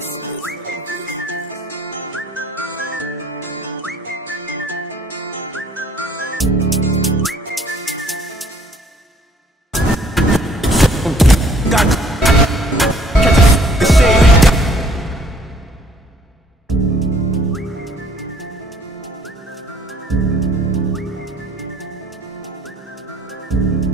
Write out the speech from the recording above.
pieces.